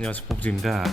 안녕하세요. 보부입니다.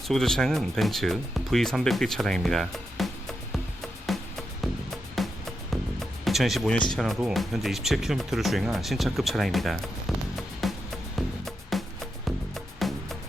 소개될 차량은 벤츠 V300D 차량입니다. 2015년식 차량으로 현재 27km를 주행한 신차급 차량입니다.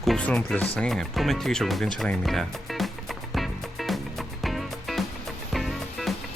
고급스러운 블레스상에 포매틱이 적용된 차량입니다.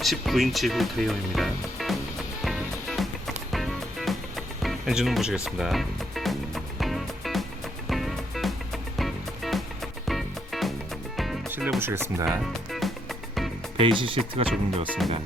19인치 휠 타이어입니다. 엔진룸 보시겠습니다 실내 보시겠습니다. 베이지 시트가 적용되었습니다.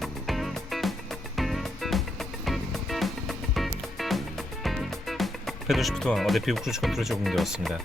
패드 시프트와 어댑티브 크루즈 컨트롤이 적용되었습니다.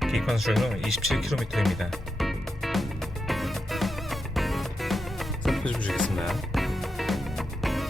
계기판 수량은 27km입니다. 셀프페이지 보시겠습니다.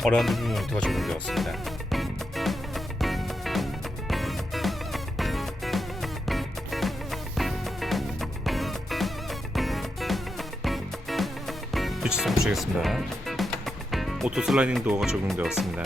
어라운드 뷰 모니터가 적용되었습니다. 뒤치성 보시겠습니다. 오토 슬라이딩 도어가 적용되었습니다.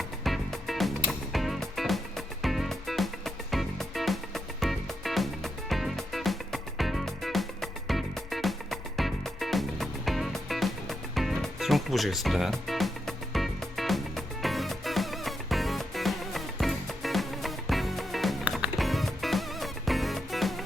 트렁크 보시겠습니다.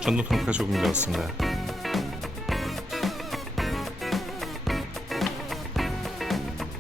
전동 트렁크가 적용되었습니다.